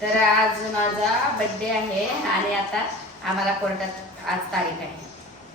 तर आज माझा बड्डे आहे आणि आता आम्हाला कोर्टात आज तारीख आहे.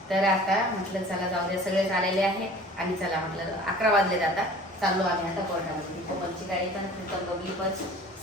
तर आता म्हटलं चला जाऊ द्या सगळेच आलेले आहे आणि चला म्हटलं अकरा वाजले आता. चाललो आम्ही आता कोर्टामध्ये. कोमलची गाडी पण प्रीतम बबली पण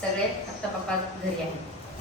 सगळे फक्त पप्पा घरी आहे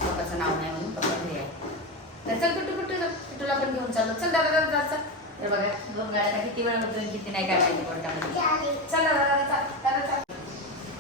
पप्पाचं नाव नाही म्हणून पप्पा घरी आहे तर चल कुठू कुठू तुला पण घेऊन चाललो. चल दादा दादा दादा चल. तर बघा दोन गाड्या किती वेळ होतो किती नाही काय माहिती कोर्टामध्ये. चल दादा दादा दादा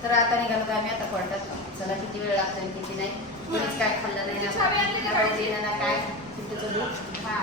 तर आता निघालो का आम्ही? आता कोर्टात. चला किती वेळ लागतो किती नाही? कोणीच काय खाल्लं नाही ना काय काय? तिथं हा.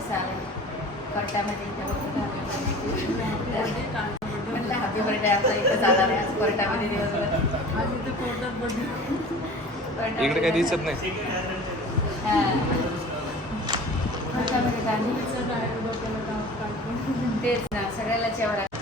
चालेल. कोर्टामध्ये इथं बघतो का? आम्ही. म्हटलं हॅपी बर्थडे आपला इथं झाला नाही आज कोर्टामध्ये दिवसभर. कोर्टामध्ये इकडे काही दिसत नाही. हा. कोर्टामध्ये गांधी तेच ना सगळ्याला यावं लागतं.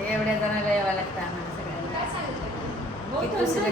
एवढ्या जणांना यावं लागतं आम्हाला सगळ्यांना. किती उशिरा-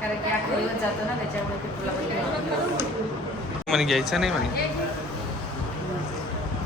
कारण की दिवस जातो ना त्याच्यामुळे ते तुला पण. म्हणे घ्यायचं नाही म्हणे.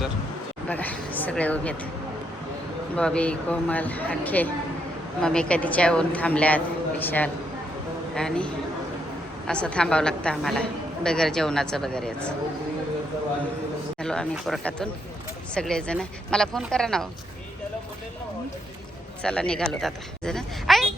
तर? बघा सगळे उभे आहेत. बॉबी कोमल अख्खे. मम्मी कधीच्या येऊन थांबल्यात विशाल. आणि असं थांबावं लागतं आम्हाला. बगर जेवणाचं वगैरे याचं. झालो आम्ही कोर्टातून सगळेजण. मला फोन करा ना हो. चला निघालो आता. जण. आई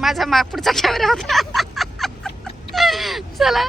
माझा मा पुढचा कॅमेरा होता. चला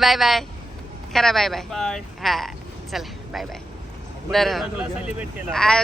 बाय बाय करा बाय बाय हा चला बाय बाय बरं.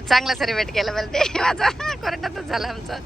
चांगला सेलिब्रेट केलं बरं ते. माझा कोर्टातच झाला आमचं.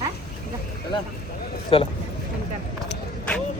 हा? चला.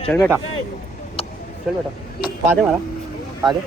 चल बेटा. चल बेटा. पा दे मला पा दे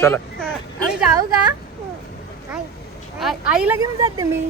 चला. जाऊ का? आईला घेऊन जाते मी.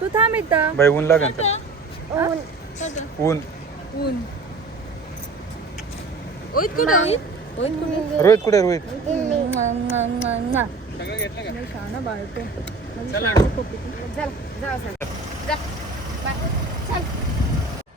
तू थांब इथं. बाई ऊन लागेल ऊन. ऊन. ओईत कुठं रोहित? कुठे? रोहित शाना बाळतो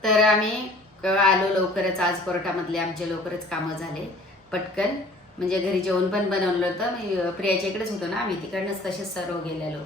तर आम्ही आलो लवकरच. आज कोर्टामधले आमचे लवकरच कामं झाले. पटकन. म्हणजे घरी जेवण पण बनवलं होतं. मी प्रियाच्या इकडेच होतो ना. आम्ही तिकडनंच तसेच सर्व गेलेलो.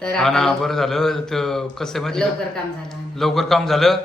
तर हा आता ना बरं झालं. तर कसं आहे माहिती लवकर का? काम झालं लवकर काम झालं.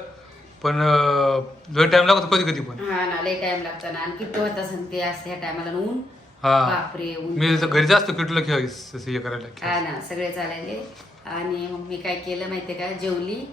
पण अं, लय टाइम लागतो कधी कधी पण. हा ना लय टाइम लागतो ना. आणि किती होता सांगते असं ह्या टायमाला ऊन? हा. बापरे ऊन. मी तर घरी जास्त किटलं खेळ हे करायला हा ना सगळे चालायले. आणि मग मी काय केलं माहितीये का? जेवली.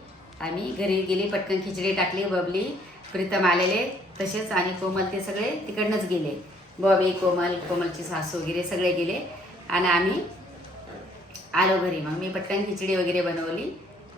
आम्ही घरी गेली पटकन खिचडी टाकली बबली प्रीतम आलेले तसेच आणि कोमल ते सगळे तिकडनंच गेले. बॉबी कोमल कोमलची सासू वगैरे सगळे गेले. आणि आम्ही आलो घरी. मग मी पटकन खिचडी वगैरे बनवली.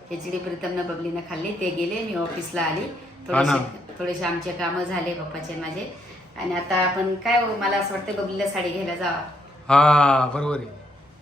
खिचडी प्रीतमनं बबलीनं खाल्ली. ते गेले. मी ऑफिसला आली. थोडेसे थोडेसे आमचे कामं झाले पप्पाचे माझे. आणि आता आपण काय मला असं वाटतं बबलीला साडी घ्यायला जावा. हा बरोबर आहे.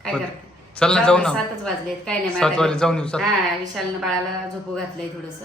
काय करता? चल ना जाऊ ना, सातच वाजलेत काय नाही सात वाजले जाऊन येऊ, सात. हा विशालनं बाळाला झोपू घातलंय थोडस.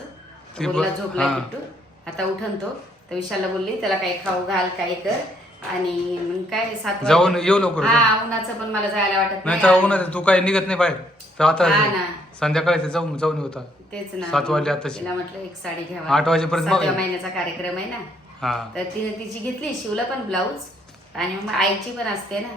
ती बोलला झोपलाय हा. किट्टू आता उठन तो. तर विशालला बोलली त्याला काही खाऊ घाल काही कर. आणि मग काय सात जाऊन. येऊ लवकर हा उन्हाचं पण मला जायला वाटत नाही तर उन्हात तू काही निघत नाही बाहेर. तर हा आता. संध्याकाळी ते जाऊन जाऊन येऊ आता. तेच ना. सात वाजले आताची. तिला म्हटलं एक साडी घ्यावा. आठ वाजेपर्यंत सातव्या बघ. महिन्याचा कार्यक्रम आहे ना. हा. तर तिने तिची घेतली शिवला पण ब्लाऊज. आणि मग आईची पण असते ना.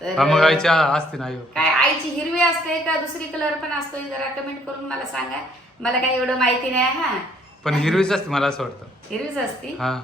हा मग तर आईच्या असते ना आई. काय आईची हिरवी असते का दुसरी कलर पण असतो जरा कमेंट करून मला सांगा. मला काही एवढं माहिती नाही हा. पण हिरवीच असते मला असं वाटतं. हिरवीच असती? हा.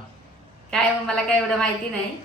काय मग मला काय एवढं माहिती नाही.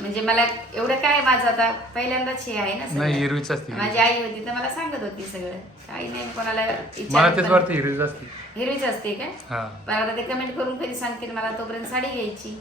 म्हणजे मला एवढं काय माझं आता पहिल्यांदाच हे आहे ना सगळं. नाही हिरवीच असते माझी आई होती तर मला सांगत होती सगळं. काही नाही कोणाला मला तेच पण- वाटतं हिरवीच असते. हिरवीच असते का? हा. पण आता ते कमेंट करून कधी सांगतील मला तोपर्यंत साडी घ्यायची.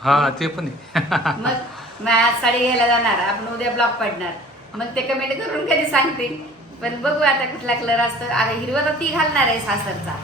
हा ते पण आहे. मग? मग आज साडी घ्यायला जाणार. आपण उद्या ब्लॉक पडणार. मग ते कमेंट करून कधी सांगतील पण बघू आता कुठला कलर असतो. आता हिरवा तर ती घालणार आहे सासरचा.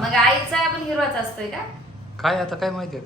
मग आईचा पण हिरवाच असतोय का? काय आता काय माहिती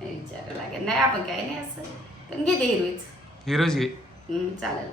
विचारायला लागेल. नाही आपण काही नाही असं. पण घेते हिरवीच. हिरोज घे. हम्म, चालेल.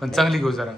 पण चांगली घेऊ जरा.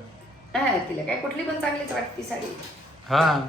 हा तिला काय कुठली पण चांगलीच वाटते साडी. हा.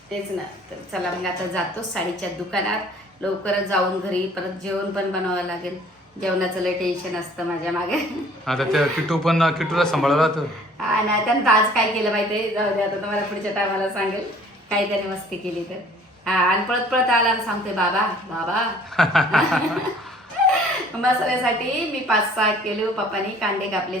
तेच ना. तर चला मग आता जातो साडीच्या दुकानात. लवकरच जाऊन घरी परत जेवण पण बनवावं लागेल. जेवणाचं लय टेन्शन असतं माझ्या मागे. आता त्या किटू पण किटूला सांभाळायला जातं. हा ना त्यानं तर आज काय केलं माहितीये? जाऊ दे आता तुम्हाला पुढच्या टायमाला सांगेल. काय त्याने मस्ती केली तर. हा आणि पळत पळत आला आणि सांगतोय बाबा बाबा. मसाल्यासाठी मी पाच सहा किलो पप्पानी कांदे कापले.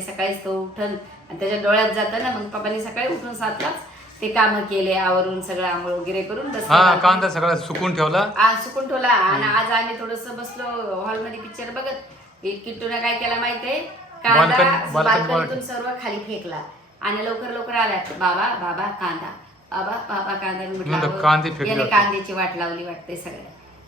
सकाळीच तो उठून आणि त्याच्या डोळ्यात जातं ना मग पप्पानी सकाळी उठून सातलाच ते कामं केले आवरून सगळं आंघोळ वगैरे करून बसले हा. कांदा सगळा सुकून ठेवला. आज सुकून ठेवला. आणि आज आम्ही थोडस बसलो हॉलमध्ये पिक्चर बघत. किट्टूने काय केला माहितीये? कांदा बाल्कन- बाल्कन- बाल्कनीतून सर्व खाली फेकला. आणि लवकर लवकर आला बाबा बाबा कांदा. बाबा बाबा कांदा मी म्हटलं, म्हणलं, अहो, कांदे फेकले याने वाटतं. कांद्याची वाट लावली वाटते सगळं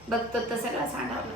बघतो तर सगळं सांडावलं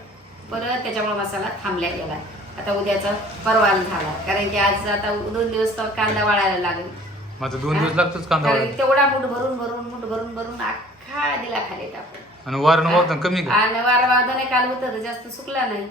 परत त्याच्यामुळे मसाला थांबल्या गेला. आता उद्याचा परवाल झाला. कारण की आज आता दोन दिवस तर कांदा वाळायला लागेल. आता दोन दिवस लागतोच कांदा कारण वाळायला. तेवढा मूठ भरून भरून मूठ भरून भरून अख्खा दिला खाली टाकून आणि वारण वावतं कमी का आणि वारा वादने काल होतं तर जास्त सुकला नाही.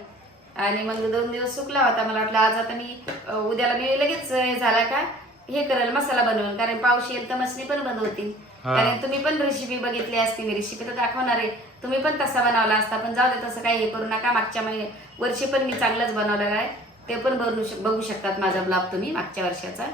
आणि मग दोन दिवस सुकला होता मला वाटलं आज आता मी अ, उद्याला मी लगेच हे झाला का हे करेल मसाला बनवेल. कारण पाऊस येईल तर मसनी पण बंद होतील हा. कारण तुम्ही पण रेसिपी बघितली असती मी रेसिपी तर दाखवणार आहे. तुम्ही पण तसा बनवला असता पण जाऊ दे तसं काही हे करू नका. मागच्या महिने वर्षी पण मी चांगलंच बनवलेलं आहे. ते पण शक बघू शकतात माझा ब्लॉग तुम्ही मागच्या वर्षाचा.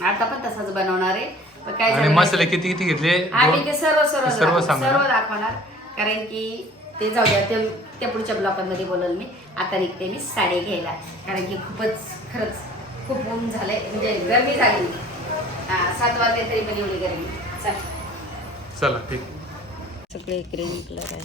आता पण तसाच बनवणार आहे. पण काय आणि झालं मसाले किती किती घेतले? आम्ही दोन- ते सर्व सर्व सर्व दाखवू, सांगा सर्व. दाखवणार. कारण की ते जाऊ द्या ते त्या पुढच्या ब्लॉकांमध्ये बोलल मी. आता निघते मी साडी घ्यायला. कारण की खूपच खरंच खूप ऊन झालंय. म्हणजे गरमी झाली. हा सात वाजले तरी पण एवढी गरमी. चल. चला ठीक. सगळे ग्रीन कलर आहे.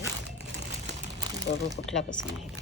बघू कुठला पसंत आहे.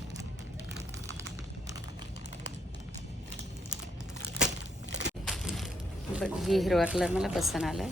बघ ही हिरवा कलर मला पसंत आलाय.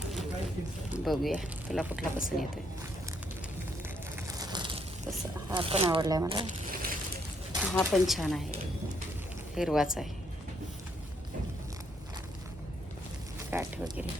बघूया तुला कुठला पसंत येतोय? तसं हा पण आवडला मला. हा पण छान आहे. हिरवाच आहे. काठ वगैरे.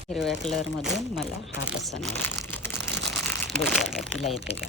हिरव्या कलरमधून मला हा पसंत आहे बघूया तिला येते का?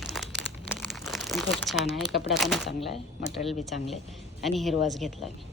पण खूप छान आहे. कपडा पण चांगला आहे. मटेरियल बी चांगलं आहे आणि हिरवाच घेतला मी.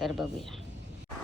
तर बघूया.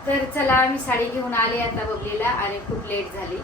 तर चला आम्ही साडी घेऊन आले आता बबलीला आणि खूप लेट झाली.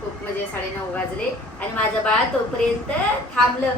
खूप म्हणजे साडेनऊ वाजले आणि माझं बाळ तोपर्यंत थांबलं.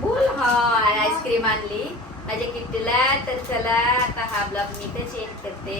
बोल. हा आईस्क्रीम आणली. माझ्या किट्टूला तर चला आता हा ब्लॉग मी तर चेंज करते.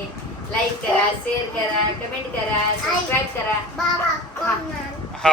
लाईक करा शेअर करा कमेंट करा सबस्क्राईब करा. हा. हा.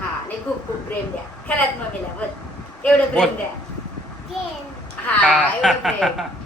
हा आणि खूप खूप प्रेम द्या. खरंच मम्मीला बस एवढं प्रेम. द्या. हा एवढं प्रेम.